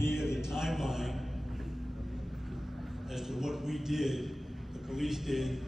idea of the timeline as to what we did, the police did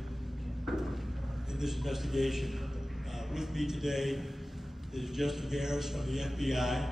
in this investigation. Uh, with me today is Justin Garris from the FBI,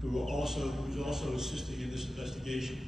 who also who's also assisting in this investigation.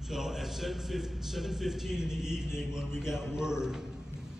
So at 7.15 in the evening, when we got word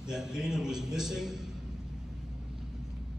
that Lina was missing,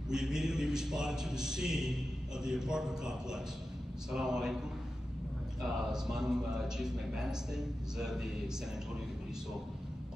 we immediately responded to the scene of the apartment complex. السلام علیکم زما نوم چیف مکمانس دی زه د سن انټونیو د پولیسو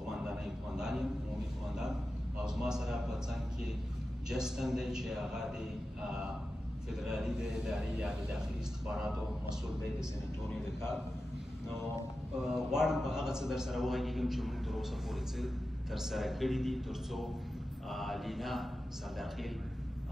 قومندان یم قومندان یم عمومي قومندان او زما سره په څنګ کې جسټن دی چې هغه د فدرالي د ادارې یا د داخلي استخباراتو مسؤل دی د سن انټونیو د کار نو غواړم په هغه څه در سره وغږېږم چې موږ تر اوسه پورې څه تر سره کړي دي تر څو لینا سرداخل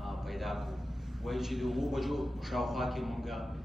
آه، پیدا کړو وایي چې د اوو بجو شاوخوا کې مونږ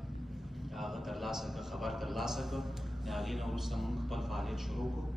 هغه ترلاسه کړ خبر ترلاسه کړ د هغې نه وروسته مونږ خپل فعالیت شروع کړو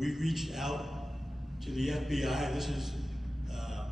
We reached out to the FBI. This is uh,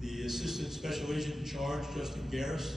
the Assistant Special Agent in charge, Justin Garris.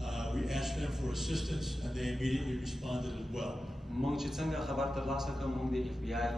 Uh, we asked them for assistance and they immediately responded as well. مونږ چې څنګه خبر ترلاسه کړ مونږ د اف بی آی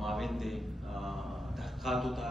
معاون د آه، تحقیقاتو ته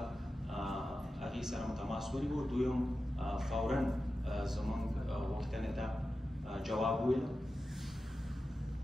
آه، هغې سره مو تماس ونیو دوی هم آه، فورا آه، زموږ آه، غوښتنې ته آه، جواب وویل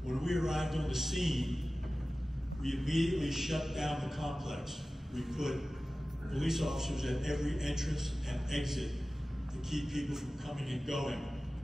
When we arrived on the scene, we immediately shut down the complex. We put police officers at every entrance and exit to keep people from coming and going.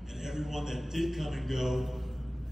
And everyone that did come and go,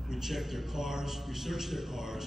we checked their cars, we searched their cars,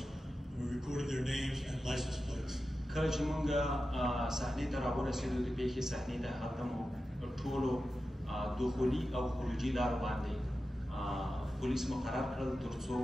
and we recorded their names and license plates. کله چې مونږ آه، صحنې ته راورسېدو د پیښې صحنې ته هلته مو ټولو آه، دخولي او خروجي لارو باندې پولیس مقرر کړل تر څو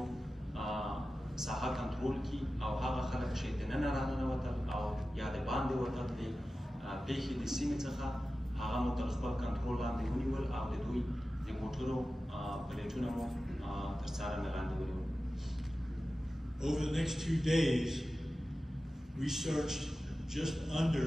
آه، ساحه کنټرول کړي او هغه خلک چې دننه راننوتل او یا د باندې وتل د آه، پیښې د سیمې څخه هغه مو تر خپل کنټرول لاندې ونیول او د دوی د موټرو پلیټونه مو تر څارنه لاندې ونیول. Over the next two days, we searched just under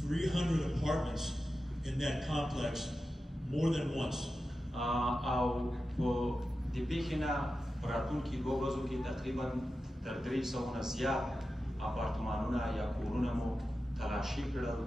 300 apartments in that complex more than once. آه، او په د پیښې نه په راتلونکي دوه ورځو کې تقریبا تر درې سوه نه زیات اپارتمانونه یا کورونه مو تلاشي کړل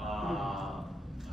آه،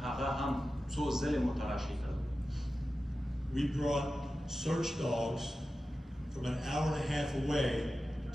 هغه هم څو ځلې مو تلاشي کړل We brought search dogs from an hour and a half away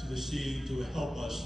to the scene to help us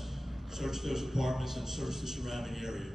search those apartments and search the surrounding area.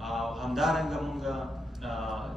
او همدارنګه مونږ آه،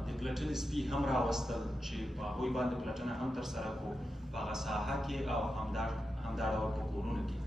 د پلټنې سپي هم راوستل چې په هغوی باندې پلټنه هم ترسره کړو په هغه ساحه کې او همدا همدا ډول په کورونو کې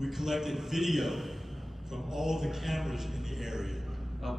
We collected video from all of the cameras in the area.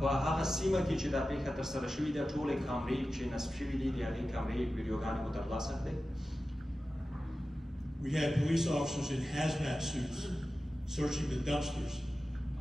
په هغه سیمه کې چې دا پیښه ترسره شوې ده ټولې کامرې چې نصب شوې دي د هغې کامرې ویډیوګانې مو ترلاسه کړې We had police officers in hazmat suits searching the dumpsters.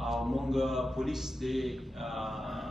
او مونږ پولیس د آه،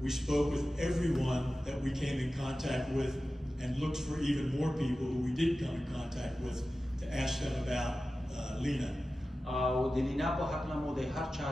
we spoke with everyone that we came in contact with and looked for even more people who we did come in contact with to ask them about uh, Lina. او د لینا په هکله مو د هر چا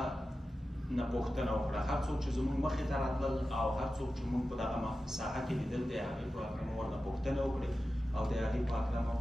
نه پوښتنه وکړه هر څوک چې زموږ مخې ته راتلل او هر څوک چې موږ په دغه ساحه کې لیدل د هغې په هکله مو ورنه پوښتنه وکړې او د هغې په هکله مو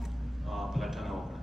پلټنه وکړه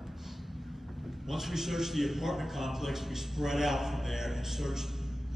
Once we searched the apartment complex, we spread out from there and searched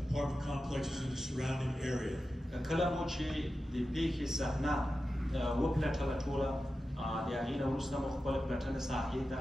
apartment complexes in the surrounding area. کله مو چې د پیښې صحنه وپلټله ټوله د هغې نه وروسته مو خپله پلټنې ساحې ته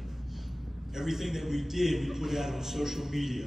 Everything that we did, we put out on social media.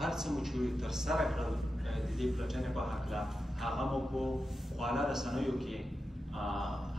هر څه مو چې ترسره کړل د دې پلټنې په هکله هغه مو په خواله رسنیو کې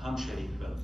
هم شریک کړل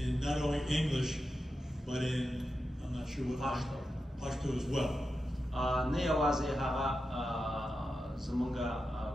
in not only English but in I'm not sure what Pashto. Pashto as well. نه یوازې هغه زمونږ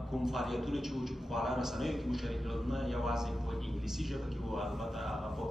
کوم فعالیتونه چې وو خواله رسنیو کې مو شریک کړل نه یوازې په انګلیسي ژبه کې وو البته هغه په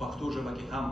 پښتو ژبه کې هم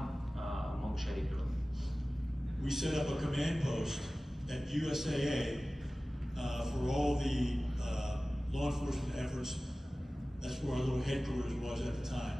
مونږ شریک کړل We set up a command post at USAA uh, for all the uh, law enforcement efforts. That's where our little headquarters was at the time.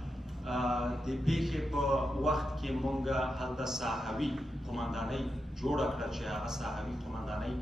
د پیښې په وخت کې مونږ هلته ساحوي قماندانۍ جوړه کړه چې هغه ساحوي قماندانۍ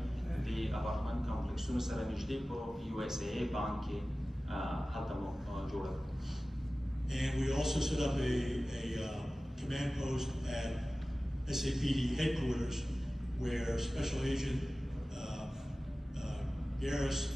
د اپارتمنټ کمپلیکسونو سره نږدې په یو اس ای بانک کې هلته مو جوړه کړه And we also set up a, a uh, command post at SAPD headquarters where Special Agent uh, uh, Garris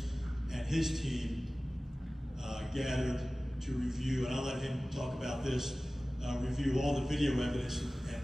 and his team uh, gathered to review, and I'll let him talk about this, uh, review all the video evidence and,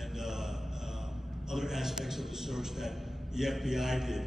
and uh, uh, other aspects of the search that the FBI did.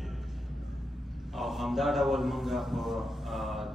او همدا ډول موږ په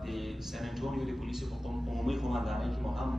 د سان انټونیو د پولیسو په عمومي قومندانۍ کې مو هم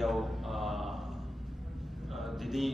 یو د دې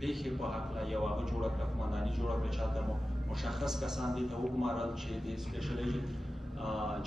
پیښې په هکله یو هغه جوړه کړه قومنداني جوړه کړه چې هلته مو مشخص کسان دي ته وګمارل چې د سپیشل ایجنټ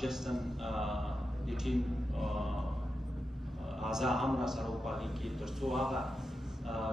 جستن د ټیم اعضا هم را سره وپاهي کې. تر څو هغه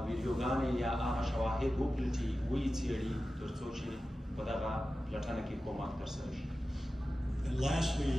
ویډیوګانې یا هغه شواهد وپلټي ویې څېړي تر څو چې په دغه پلټنه کې کومک ترسره شي. And lastly,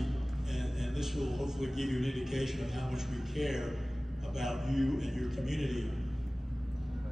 and, and this will hopefully give you an indication of how much we care about you and your community,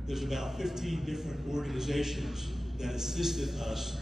there's about 15 different organizations that assisted us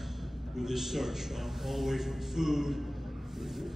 with this search, from all the way from food,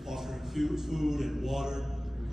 offering food, and water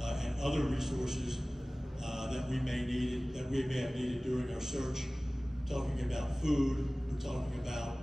uh, and other resources uh, that we may needed, that we may have needed during our search. Talking about food, we're talking about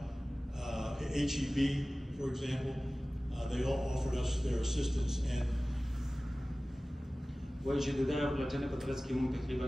uh, HEB, for example. Uh, they all offered us their assistance and وایي چې د دغه پلټنې په ترڅ کې موږ تقریبا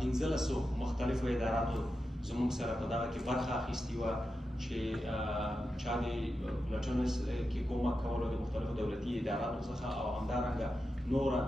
پنځلسو مختلفو اداراتو زموږ سره په دغه کې برخه اخیستې وه چې چا د پلټنې کې کومک کولو د مختلفو دولتي اداراتو څخه او همدارنګه نوره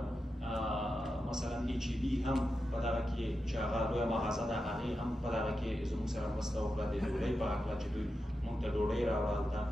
مثلا ایچ ای بي هم په دغه کې چې هغه لویه مغازه ده هغې هم په دغه کې زموږ سره مرسته وکړه د ډوډۍ په هکله چې دوی موږ ته ډوډۍ راوړه هلته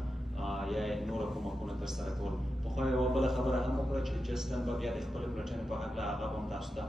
یا نوره کومکونه ترسره کول پخوا یوه بله خبره هم وکړه چې جسټن به بیا د خپلې پلټنې په هکله هغه به هم تاسو ته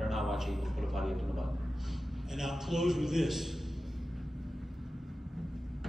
رڼا واچوي په خپلو فعالیتونو باندې And I'll close with this.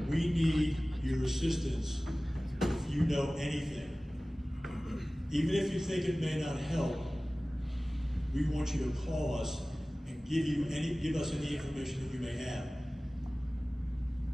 We need your assistance if you know anything. Even if you think it may not help, we want you to call us and give you any give us any information that you may have.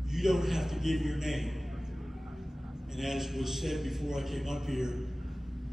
You don't have to give your name. And as was said before I came up here,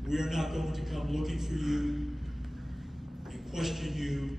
we are not going to come looking for you and question you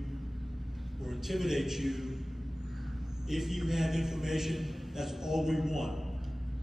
or intimidate you. If you have information, that's all we want.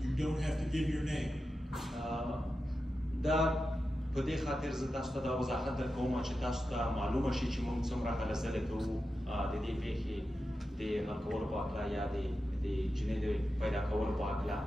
You don't have to give your name. دا په دې خاطر زه تاسو ته دا وضاحت درکوم چې تاسو ته معلومه شي چې موږ څومره هلې ځلې کوو د دې پیښې د حل کولو په هکله یا د د جنۍ د پیدا کولو په هکله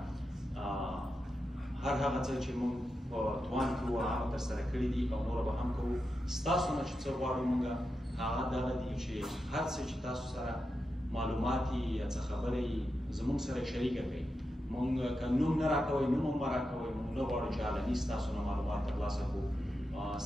هر هغه څه چې موږ په توان کې وو هغه ترسره کړي دي او نور به هم کوو. ستاسو نه چې څه غواړو موږ هغه دغه دي چې هر څه چې تاسو سره معلومات یا څه خبرې زموږ سره شریکه کړئ. مونږ که نوم نه راکوئ نوم هم مه راکوئ. مونږ نه غواړو چې علني ستاسو نه معلومات ترلاسه کړو.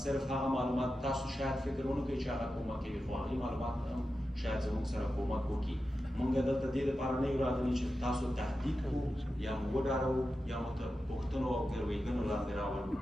صرف هغه معلومات تاسو شاید فکر ونه کوئ چې هغه کومک کوي. خو هغې معلومات هم شاید زموږ سره کومک وکړي مونږ دلته دې دپاره نه یو راغلي چې تاسو تهدید کړو یا مو وډارو یا مو تر پوښتنو او ګروېږنو لاندې راولو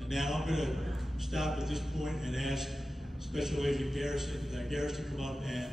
And now I'm going to stop at this point and ask Special Agent Garrison, uh, Garris to come up and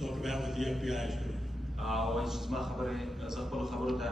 talk about what the FBI is doing. او چې زما خبرې زه خپلو خبرو ته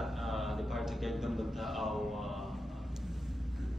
د پای ټکی ږدم دلته او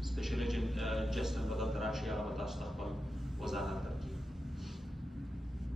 سپیشل ایجنټ جسټن به دلته راشي هغه تاسو ته خپل درکړي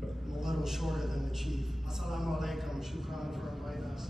I'm a little shorter than the chief. Assalamu alaikum. Shukran for inviting us.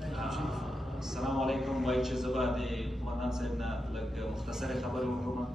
Thank you, chief. السلام علیکم وایي چې زه به د قمندان صاحب نه لږ مختصرې خبرې وکړم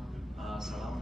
سلام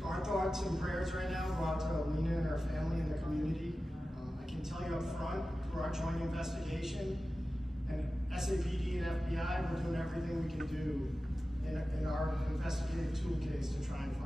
So our thoughts and prayers right now go out to Alina and her family and the community. Um, I can tell you up front, through our joint investigation, And SAPD and FBI, we're doing everything we can do in, in our investigative toolkits to try and find her. آه،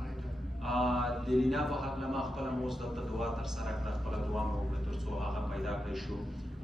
د لینا په حق ما خپل موږ دلته دعا تر سره کړه خپل دعا مو وکړه تر څو هغه پیدا کړی شو.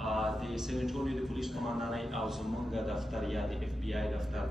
آه، د سن انټونیو د پولیس قومندانۍ او زمونږ دفتر یا د اف بی آی دفتر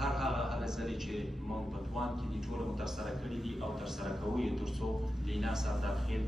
هر هغه هلې ځلې چې موږ په توان کې دي ټول مو تر سره کړي دي او تر سره کوو یې تر څو لینا سره داخل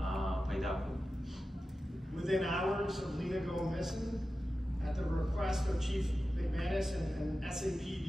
آه، پیدا کړو. Within hours of Lena going missing, at the request of Chief McManus and, and SAPD,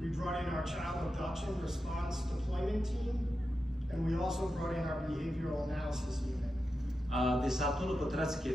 we brought in our child abduction response deployment team, and we also brought in our behavioral analysis unit. د ساعتونو په ترڅ کې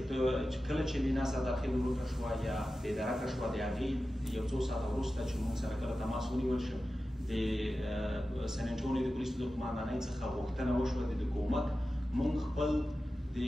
کله چې لینا سره داخل ورکه شوه یا بېدرکه شوه د هغې یو څو ساعته وروسته چې موږ سره کله تماس ونیول شو د سن انټونیو د پولیسو د قومندانۍ څخه غوښتنه وشوه د د کومک موږ خپل د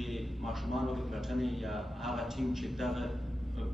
ماشومانو د پلټنې یا هغه ټیم چې دغه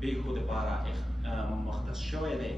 پیښو دپاره مختص شوی دی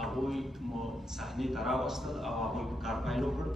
هغوی مو صحنې ته راوستل او هغوی په کار پیل وکړ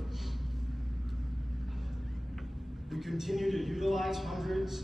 We continue to utilize hundreds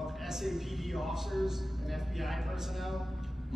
of SAPD officers and FBI personnel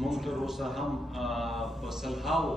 مونږ تر اوسه هم آه، په سلهاو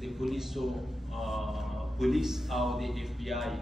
د پولیسو آه، پولیس او د اف بی آی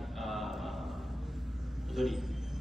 غړي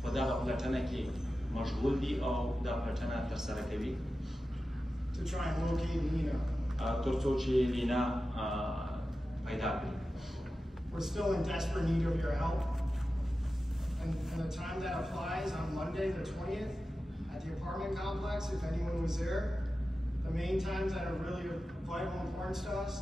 په دغه پلټنه کې مشغول دي او دا پلټنه ترسره کوي to try and locate Lena. آه، تر څو چې لینا آه، پیدا کړي We're still in desperate need of your help. And, and the time that applies on Monday, the twentieth, at the apartment complex, if anyone was there, the main times that are really of vital importance to us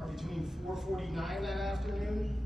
are between four forty-nine that afternoon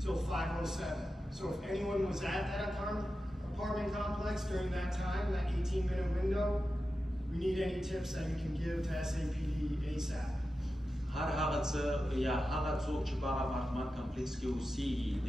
till five oh seven. So if anyone was at that apartment, apartment complex during that time, that eighteen-minute window, we need any tips that you can give to SAPD ASAP. هر هغه څه یا هغه څوک چې په هغه اپارتمان کمپلیکس کې اوسېږي د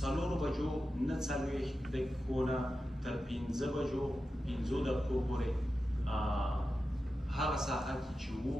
څلورو بجو نه څلوېښت دقیقو نه تر پنځه بجو پنځو دقیقو پورې. هغه ساحه کې چې وو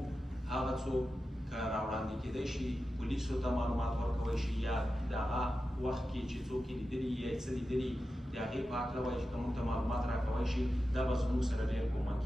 هغه څوک که راوړاندې کېدی شي پولیسو ته معلومات ورکوی شي یا د هغه وخت کې چې څوک یې لیدلي یا څه لیدلي د هغې په هکله وایي چې که موږ ته معلومات راکوی شي دا به زموږ سره ډېر کومک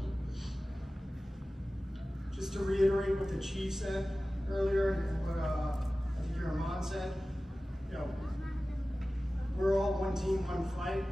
Just to reiterate what the chief said earlier, and what, uh, I think your Rahman said, you know, we're all one team, one fight.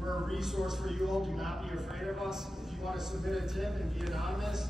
We're a resource for you all, do not be afraid of us. If you wanna submit a tip and be anonymous,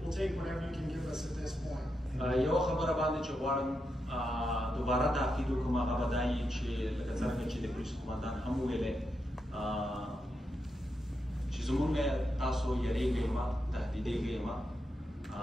we'll take whatever you can give us at this point. یو خبره باندې چې غواړم آ، دوباره تاکید وکړم هغه به دا وي چې لکه څرنګه چې د پولیسو قومندان هم ویلې آ، چې زمونږ تاسو یریږئ مه تهدیدېږئ مه آ،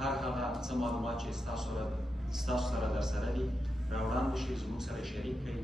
هر هغه څه معلومات چې ستاسو سره ستاسو سره در سره دي راوړاندې شي زموږ سره شریک کړئ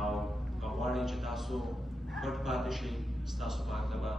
او که غواړئ چې تاسو پټ پاتې شئ ستاسو په هکله به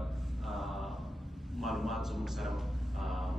معلومات زموږ سره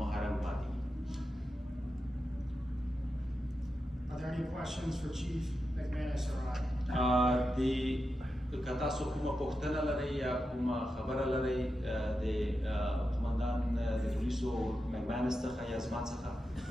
محرم پاتې Are there any questions for Chief? McManus or I? آه، د که تاسو کومه پوښتنه لرئ یا کومه خبره لرئ د آه، د پولیسو مکمانس څخه یا زما څخه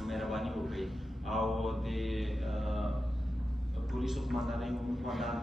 مهرباني وکړئ. او د پولیسو قومندانۍ عمومي قومندان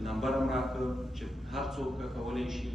نمبر هم راکړ چې هر څوک کولی شي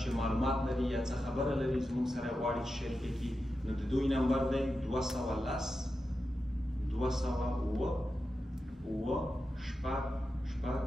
چې معلومات لري یا څه خبره لري زموږ سره غواړي چې شریکه کړي نو د دوی نمبر دی دوه سوه لس دوه سوه اووه اووه شپږ شپږ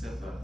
صفر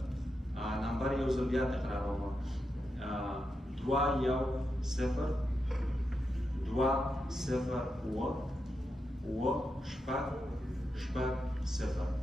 نمبر یو ځل بیا تکراروم دوه یو صفر دوه صفر اووه اووه شپږ شپږ صفر